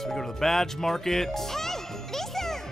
So we go to the badge market. Hey, listen!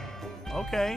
Okay.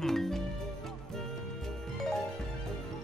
Hmm.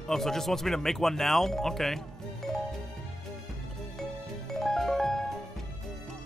Oh, so it just wants me to make one now? Okay.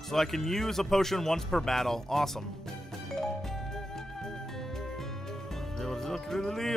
So I can use a potion once per battle. Awesome.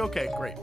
Okay, great.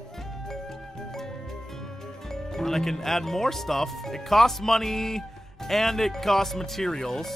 And I can add more stuff. It costs money and it costs materials.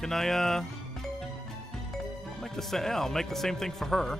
Can I, uh... Make the same, yeah, I'll make the same thing for her.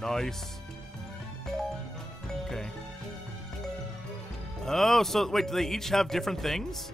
Nice. Okay. Oh, so, wait, do they each have different things?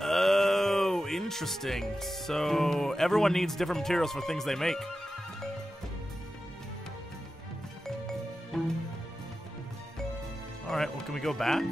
Oh, interesting. So, everyone needs different materials for things they make. Can we go back?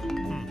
Hmm.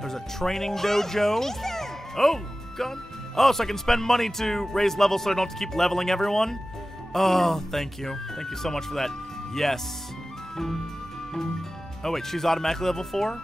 There's a training dojo. Oh, God. Oh, so I can spend money to raise levels so I don't have to keep leveling everyone? Oh, thank you. Thank you so much for that. Yes. Oh, wait, she's automatically level 4?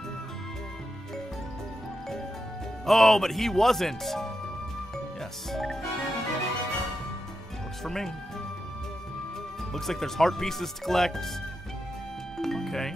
Oh, but he wasn't. Works for me. Looks like there's heart pieces to collect. Okay.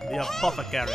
The apothecary.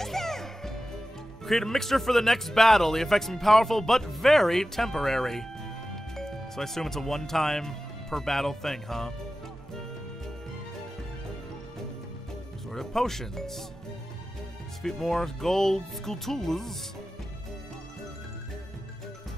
Create a mixture for the next battle. The effects be powerful, but very temporary. So I assume it's a one-time per battle thing, huh? Sort of potions. Speak more Gold Skulltulas.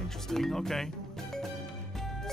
Interesting, okay.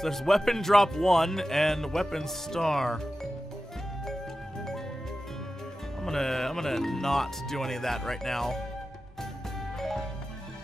So there's weapon drop one and weapon star. I'm gonna I'm gonna not do any of that right now.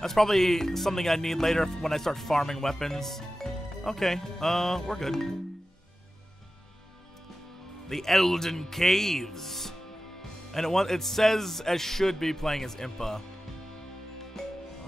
That's probably something I need later when I start farming weapons. Okay, uh, we're good. The Eldin Caves. And it, it says as should be playing as Impa.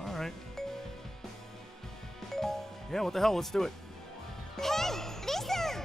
Alright. Yeah, what the hell, let's do it. Hey, listen!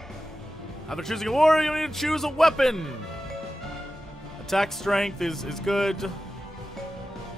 After choosing a warrior, you need to choose a weapon. Attack strength is, is good.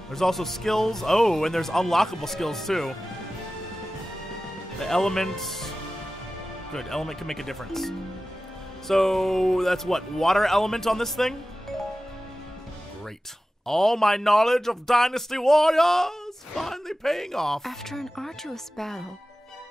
There's also skills. Oh, and there's unlockable skills too. The elements. Good. Element can make a difference. So that's what? Water element on this thing? Great. All my knowledge of Dynasty Warriors finally paying off. After an arduous battle,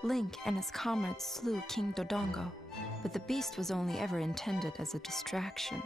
Link and his comrades slew King Dodongo, but the beast was only ever intended as a distraction.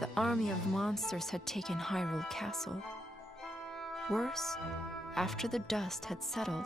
The army of monsters had taken Hyrule Castle. Worse, after the dust had settled,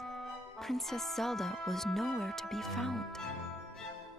Princess Zelda was nowhere to be found.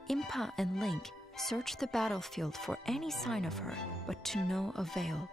Impa and Link searched the battlefield for any sign of her, but to no avail.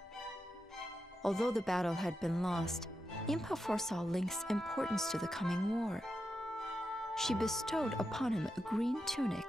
Although the battle had been lost, Impa foresaw Link's importance to the coming war. She bestowed upon him a green tunic,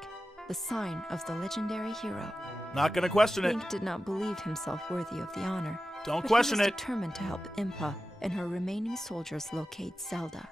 the sign of the legendary hero. Not gonna question it. Link did not believe himself worthy of the honor. Don't question it. determined to help Impa and her remaining soldiers locate Zelda.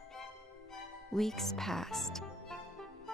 Weeks passed.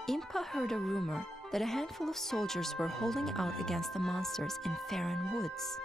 Impa heard a rumor that a handful of soldiers were holding out against the monsters in Faron Woods.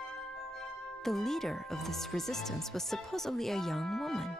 The leader of this resistance was supposedly a young woman.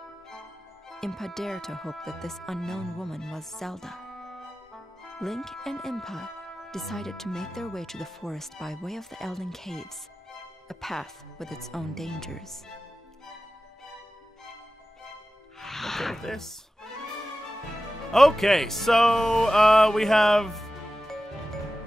Impa dared to hope that this unknown woman was Zelda. Link and Impa decided to make their way to the forest by way of the Eldin Caves, a path with its own dangers. okay this. Okay, so uh, we have.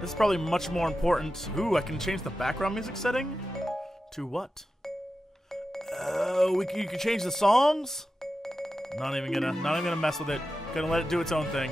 This is probably much more important. Ooh, I can change the background music setting to what? Uh, we can, you can change the songs. Not even gonna, not even gonna mess with it. Gonna let it do its own thing.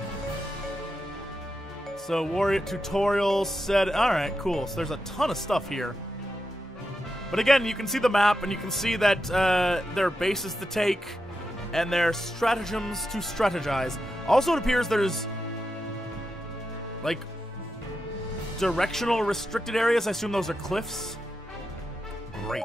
So warrior tutorial said, all right, cool. So there's a ton of stuff here. But again, you can see the map, and you can see that uh, there are bases to take, and there are stratagems to strategize. Also, it appears there's like directional restricted areas. I assume those are cliffs. Great.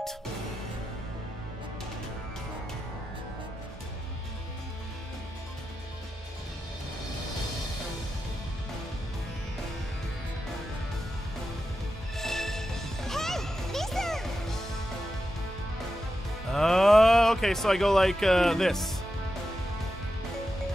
Okay, so I go like uh, this.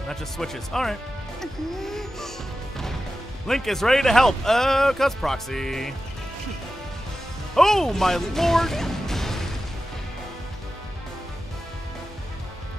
That just switches. All right. Link is ready to help. Uh, cuz proxy. Oh my lord!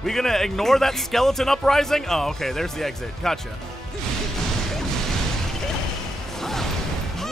We gonna ignore that skeleton uprising? Oh, okay. There's the exit. Gotcha.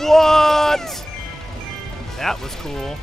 What? That was cool.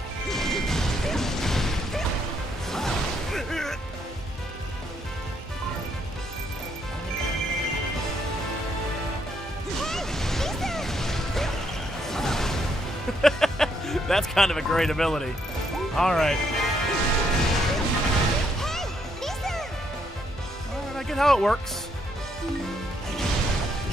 That's kind of a great ability. All right. All right, I get how it works.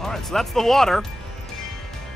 All right, so that's the water.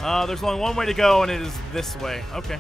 Uh, there's only one way to go, and it is this way. Okay.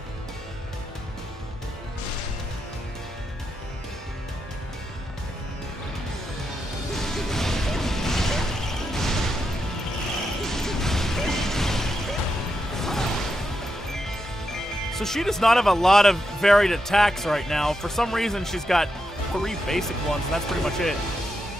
So she does not have a lot of varied attacks right now. For some reason, she's got three basic ones, and that's pretty much it.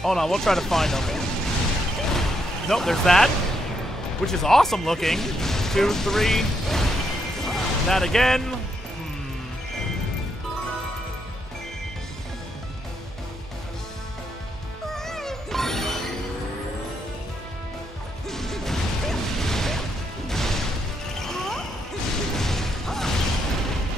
Hold on, we'll try to find them. Nope, there's that, which is awesome looking. Two, three. That again. Hmm.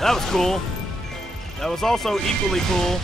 That was cool. That was also equally cool.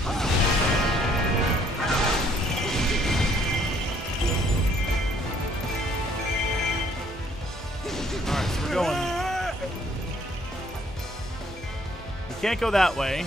Can't go that way.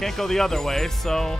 Can't go the other way, so.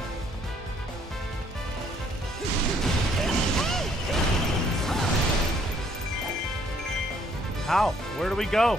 How? Where do we go?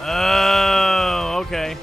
Oh, okay.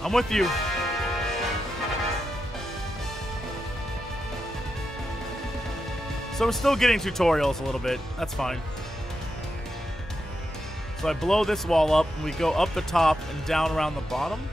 I'm with you. So we're still getting tutorials a little bit. That's fine. So I blow this wall up, and we go up the top and down around the bottom.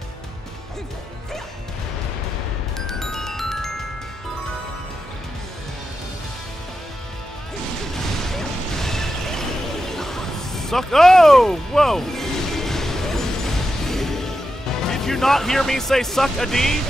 Suck. Oh! Whoa! Did you not hear me say suck a D?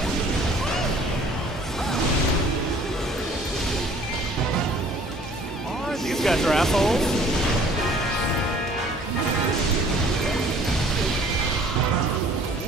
Guys are assholes.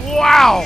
Wow!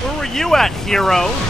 Where were you at, hero?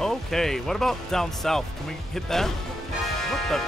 Okay, what about down south? Can we hit that? What the?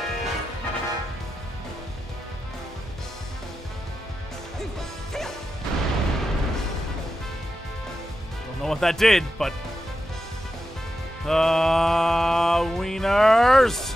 Don't know what that did, but... Uh, wieners!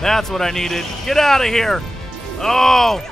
That's what I needed. Get out of here! Oh!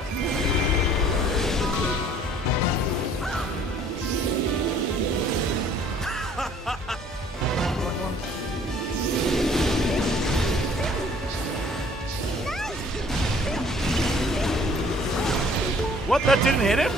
What? That didn't hit him?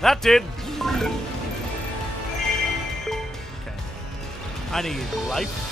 That did. Okay. I need life.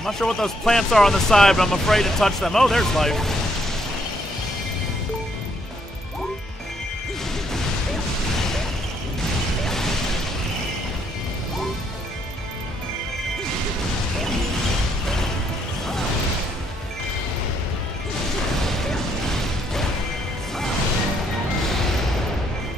I'm not sure what those plants are on the side, but I'm afraid to touch them. Oh, there's life.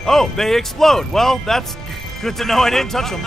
Oh, they explode. Well, that's good to know I didn't touch them.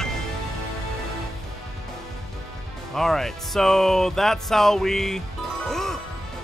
Alright, so that's how we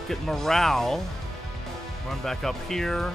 get morale. Run back up here.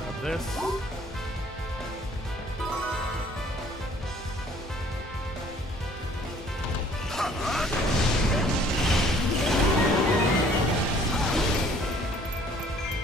Grab this.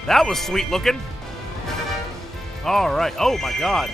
That was sweet looking. All right. Oh my god.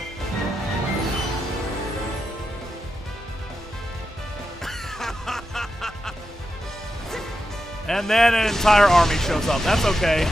And then an entire army shows up. That's okay.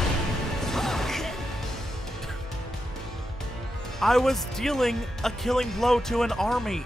I was dealing a killing blow to an army.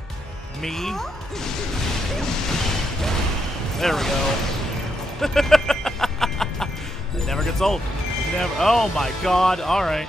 Me. There we go. it never gets old. Never. Oh my god. All right.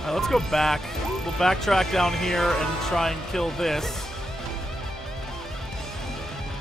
All right, let's go back. We'll backtrack down here and try and kill this.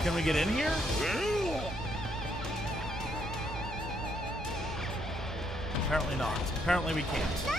Can we get in here? Apparently not. Apparently we can't. So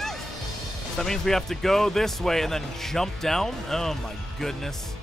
that means we have to go this way and then jump down? Oh my goodness.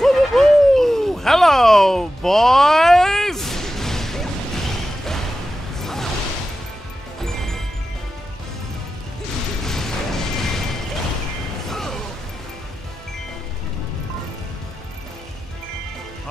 Woo, woo, woo! Hello, boys!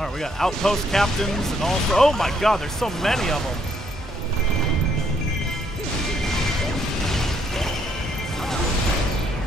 All right, we got outpost captains and also. Oh my God, there's so many of them.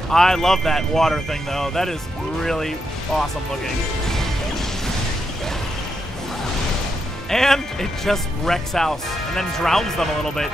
I love that water thing though. That is really awesome looking. And it just wrecks house and then drowns them a little bit.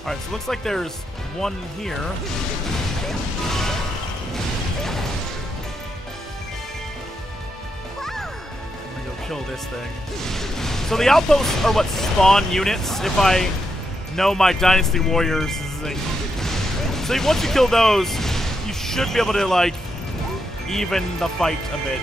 All right, so looks like there's one here. Kill this thing. So the outposts are what spawn units, if I know my Dynasty Warriors thing. So once you kill those, you should be able to, like, even the fight a bit.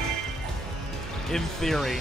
In theory.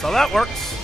So that works.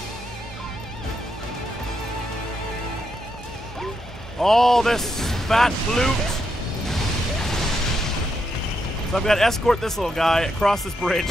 All this fat loot. So I've got to escort this little guy across this bridge.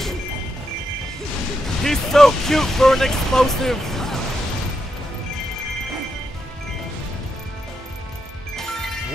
He's so cute for an explosive.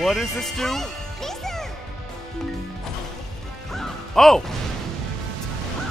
What does this do? Oh!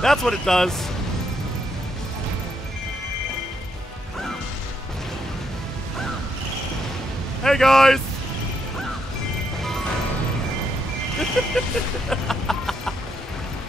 That's what it does. Hey guys!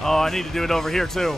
oh, I need to do it over here too.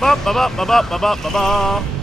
Ba ba ba ba ba ba ba ba.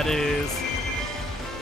That is.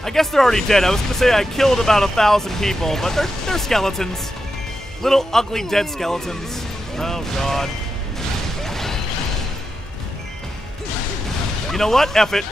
I guess they're already dead. I was gonna say I killed about a thousand people, but they're they're skeletons. Little ugly dead skeletons. Oh god. You know what? F it.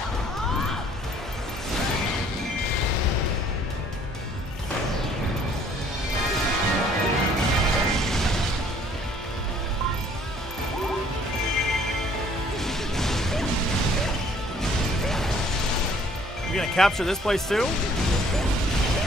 Capture this place too?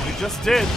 We just did.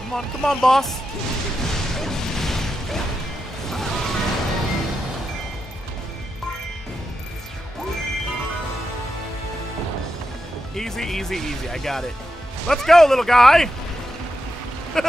Come on, come on, boss. Easy, easy, easy. I got it. Let's go, little guy. Just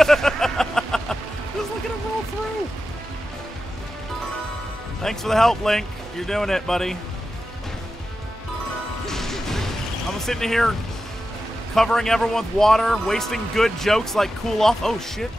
look at him roll through. Thanks for the help, Link. You're doing it, buddy. Sitting here covering everyone with water, wasting good jokes like cool off. Oh shit.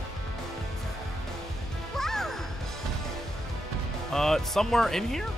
Uh, somewhere in here?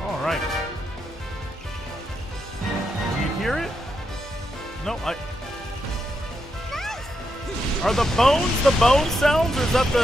All right. Do you hear it? No, I. Are the bones the bone the?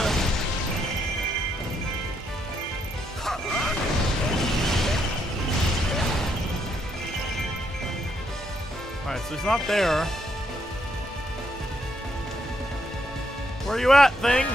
All right, so he's not there. Where are you at, thing?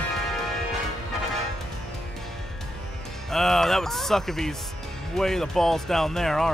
Oh, that would suck if he's way the ball's down there. All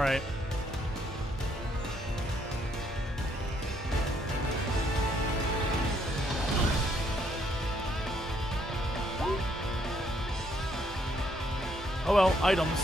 well, items.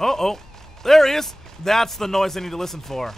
Oh, oh. There he is. That's the noise I need to listen for.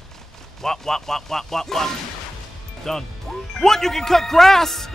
Wop, wop, wop, wop, wop, wop. Done. What? You can cut grass?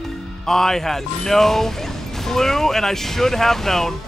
I had no clue, and I should have known.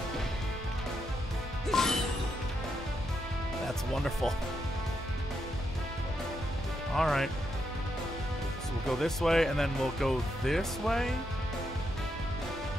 That's wonderful. All right. So we'll go this way, and then we'll go this way.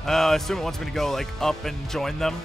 Uh, I assume it wants me to go, like, up and join them.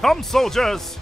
Come, soldiers!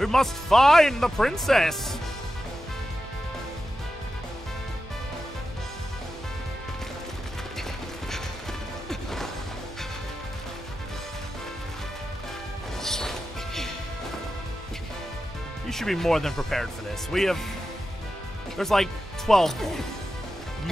We must find the princess! Should be more than prepared for this. We have... There's like 12.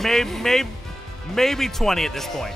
Maybe, maybe, maybe 20 at this point.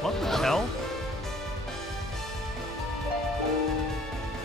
What the hell?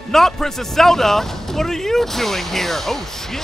Not Princess Zelda! What are you doing here? Oh, shit.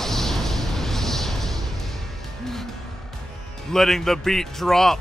Letting the beat drop.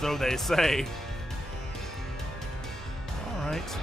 So they say. Alright.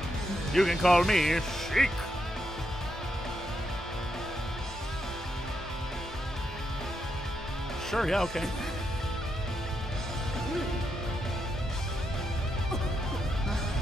You can call me Sheik. Sure, yeah, okay.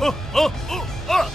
Oh, oh, oh, oh!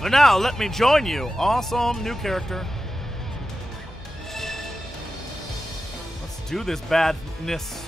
But now, let me join you. Awesome new character. Let's do this badness.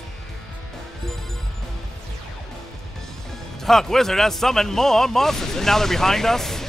Duck Wizard has summoned more monsters, and now they're behind us.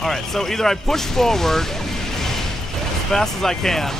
Alright, so either I push forward as fast as I can,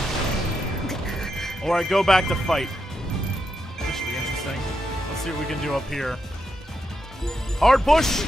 or I go back to fight. This should be interesting. Let's see what we can do up here. Hard push!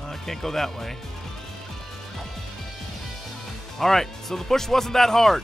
Uh, I can't go that way. Alright, so the push wasn't that hard.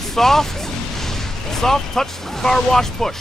Soft, soft touch car wash push.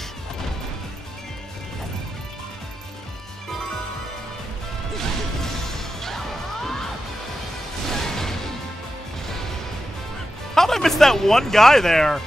Miss that one guy there?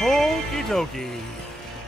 Okie dokie.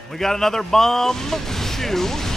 We got another bomb shoe.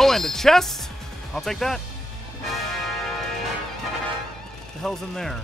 Oh, and a chest. I'll take that. What the hell's in there?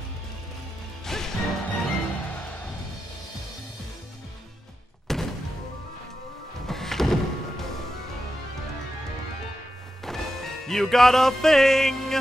You got a thing!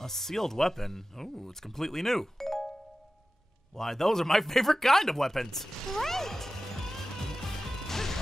A sealed weapon. Ooh, it's completely new. Why, those are my favorite kind of weapons. Great!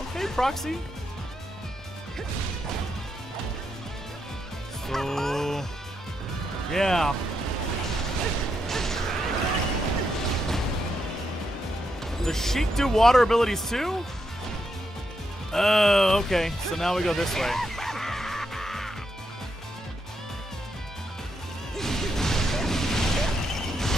Okay, Proxy. So, yeah. Does Sheik do water abilities too? Oh, okay. So now we go this way.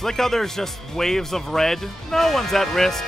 It's like how there's just waves of red. No one's at risk.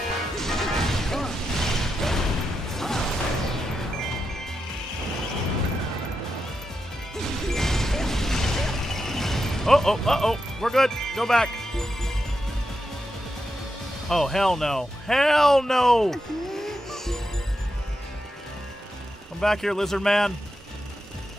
Oh, oh, uh oh. We're good. Go back. Oh, hell no. Hell no! Come back here, lizard man.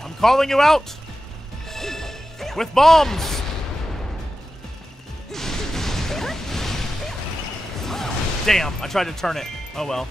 I'm calling you out! With bombs! Damn, I tried to turn it. Oh well.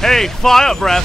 Hey, fire breath.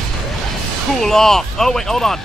Cool off. Oh, wait, hold on.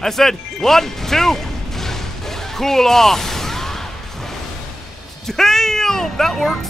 I said one, two, cool off. Damn, that works.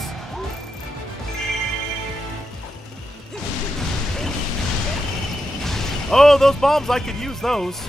Oh, those bombs, I could use those.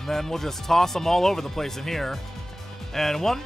And then we'll just toss them all over the place in here. And one,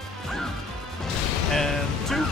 and two,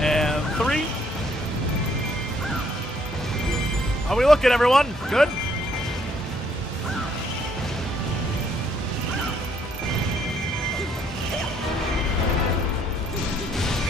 and three. How we looking, everyone? Good?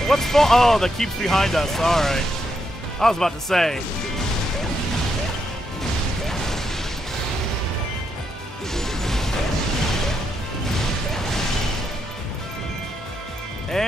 What's fall? Oh, that keeps behind us. All right. I was about to say.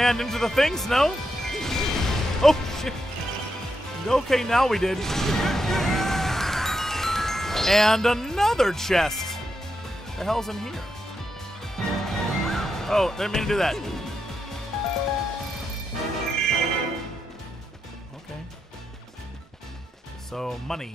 Into the things, no? Oh, shit. Okay, now we did. And another chest. The hell's in here? Oh, didn't mean to do that. Okay. So, money.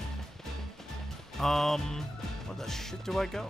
Um, where the shit do I go?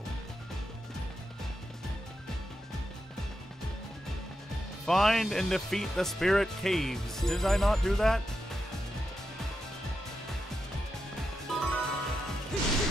Find and defeat the spirit caves. Did I not do that?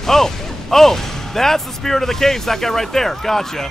Oh! Oh! That's the spirit of the caves, that guy right there. Gotcha.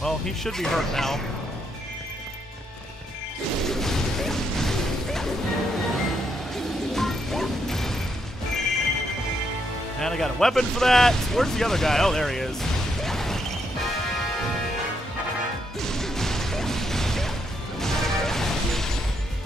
Well, he should be hurt now. And I got a weapon for that. Where's the other guy? Oh, there he is.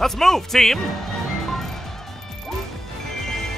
Let's move, team!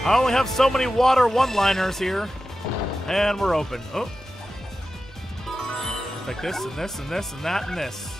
I only have so many water one-liners here. And we're open. Oh. Like this, and this, and this, and that, and this.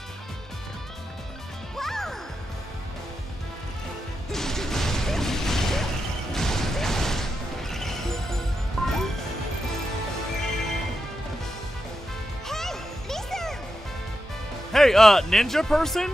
Hey, uh, ninja person?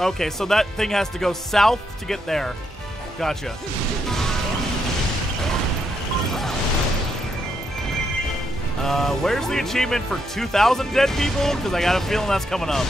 Okay, so that thing has to go south to get there. Gotcha. Uh, where's the achievement for 2,000 dead people? Because I got a feeling that's coming up.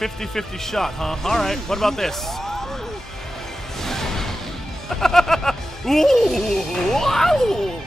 50-50 shot, huh? Alright, what about this? Ooh! Wow!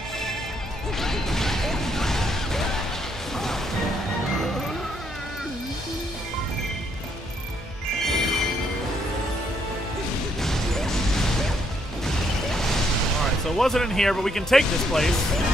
So it wasn't in here, but we can take this place.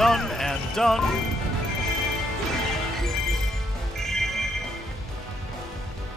Done and done.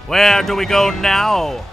Where do we go now?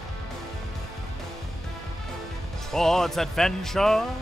Towards adventure. Oh,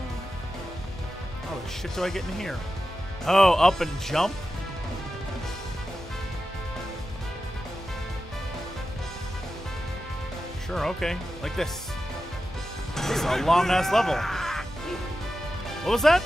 shit do I get in here? Oh, up and jump? Sure, okay. Like this. This is a long ass level. What was that?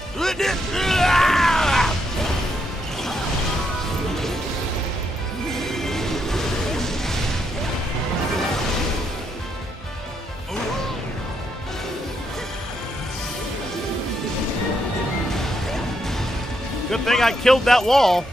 Good thing I killed that wall.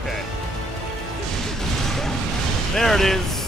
Okay. There it is.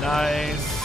Nice.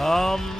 Um,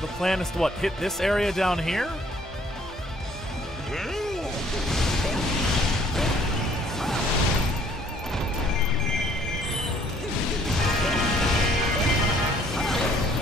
the plan is to what? Hit this area down here?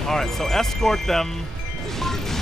Alright, so escort them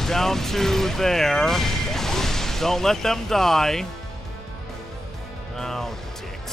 down to there. Don't let them die. Oh, dicks.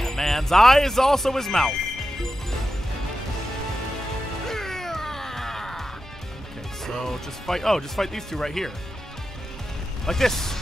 The man's eye is also his mouth. Okay, so just fight. Oh, just fight these two right here. Like this.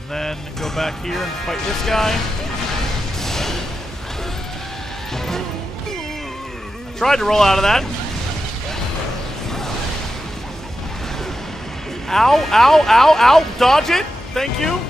And then go back here and fight this guy. Tried to roll out of that. Ow, ow, ow, ow. Dodge it. Thank you.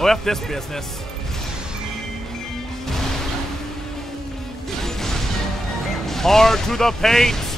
Oh, F this business. Hard to the paint.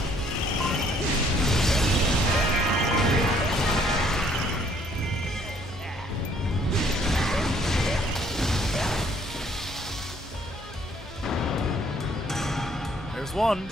One.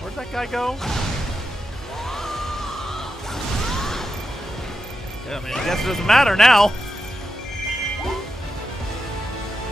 Where'd that guy go? Yeah, I mean, I guess it doesn't matter now.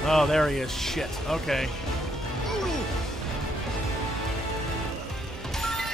Oh, there he is. Shit. Okay.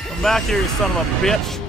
Come back here, you son of a bitch.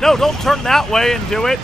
No, don't turn that way and do it.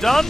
Done?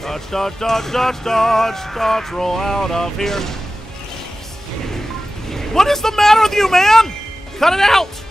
Dodge, dodge, dodge, dodge, dodge, dodge, roll out of here. What is the matter with you, man? Cut it out!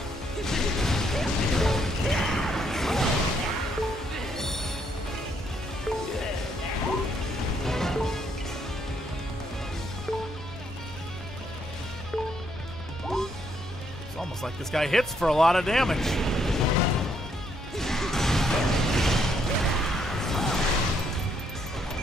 This guy hits for a lot of damage.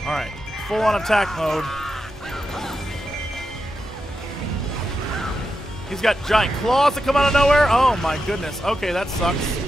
Alright, full on attack mode. He's got giant claws that come out of nowhere. Oh my goodness. Okay, that sucks.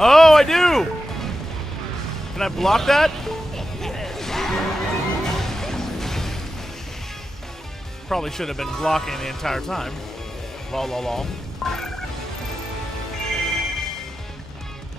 Oh, I do! Can I block that? Probably should have been blocking the entire time. Lol, lol, lol.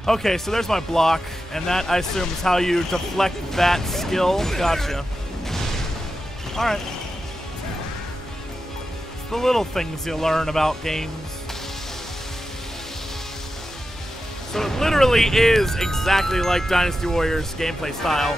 Okay, so there's my block, and that, I assume, is how you deflect that skill. Gotcha. Alright. It's the little things you learn about games. So it literally is exactly like Dynasty Warriors gameplay style.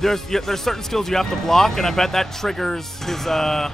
There's there's certain skills you have to block, and I bet that triggers his uh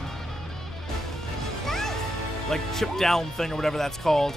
like chip down thing or whatever that's called.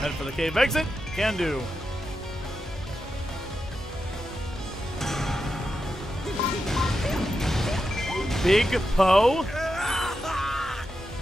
Head for the cave exit. Can do. Big Poe.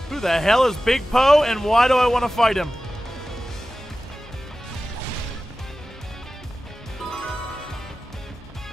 Who the hell is Big Poe and why do I want to fight him?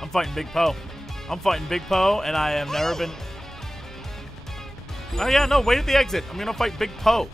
I'm fighting Big Poe. I'm fighting Big Poe and I have never been... Oh yeah, no, wait at the exit. I'm gonna fight Big Poe.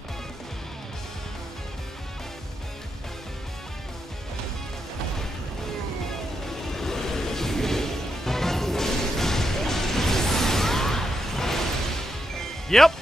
Yep.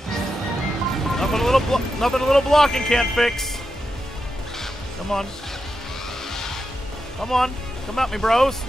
Nothing a little blocking can't fix. Come on. Come on. Come at me, bros.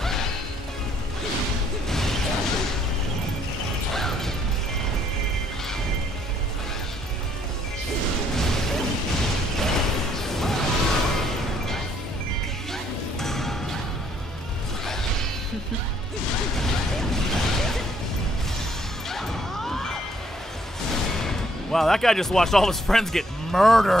That guy just watched all his friends get murdered.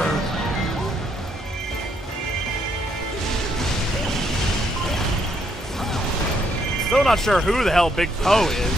Still not sure who the hell Big Poe is.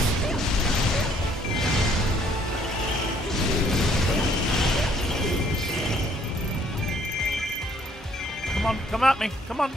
Come on, come at me. Come on.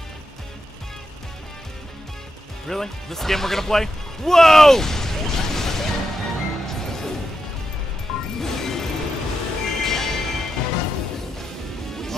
Really? This game we're gonna play? Whoa!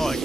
Oh, I...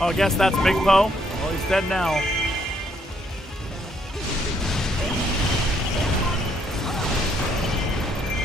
oh, I guess that's Big Poe. Well, he's dead now.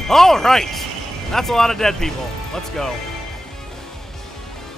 All right, that's a lot of dead people. Let's go.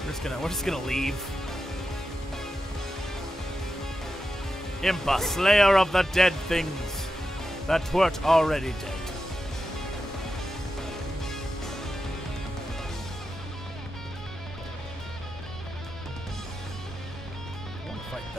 We're just gonna we're just gonna leave. Impa, slayer of the dead things that weren't already dead.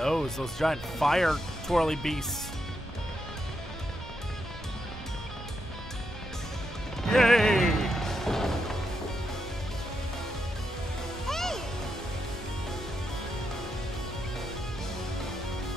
Those, those giant fire twirly beasts. Yay!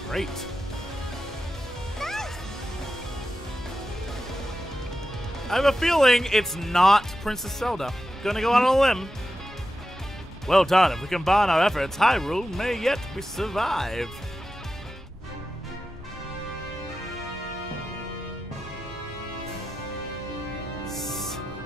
Great. I have a feeling it's not Princess Zelda. Gonna go out on a limb. Well done. If we combine our efforts, Hyrule may yet be survived.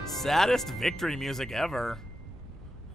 Saddest victory music ever.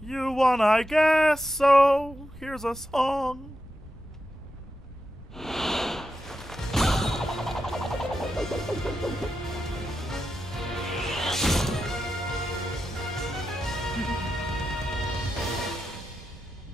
You won, I guess, so here's a song.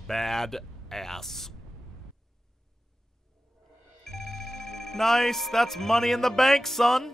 Bad ass. Nice, that's money in the bank, son.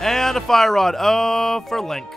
And a fire rod. Oh, for Link.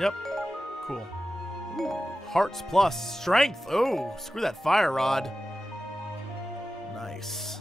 Yep. Cool. Ooh, hearts plus strength. Oh, screw that fire rod. Nice.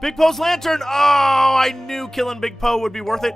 Big Poe's lantern. Oh, I knew killing Big Poe would be worth it.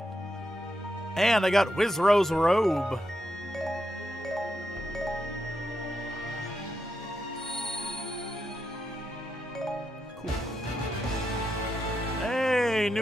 And I got Wizzro's robe.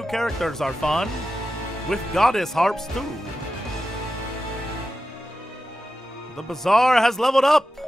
Characters are fun. With goddess harps, too. The bazaar has leveled up.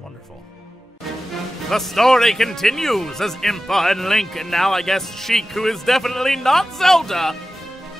Wonderful. The story continues as Impa and Link, and now I guess Sheik, who is definitely not Zelda,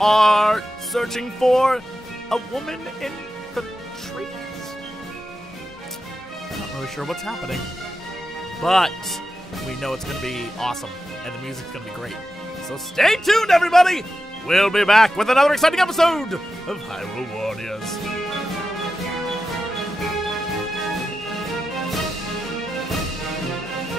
are searching for a woman in the trees. I'm not really sure what's happening. But we know it's going to be awesome, and the music's to be great. So stay tuned, everybody! We'll be back with another exciting episode of Hyrule Warriors.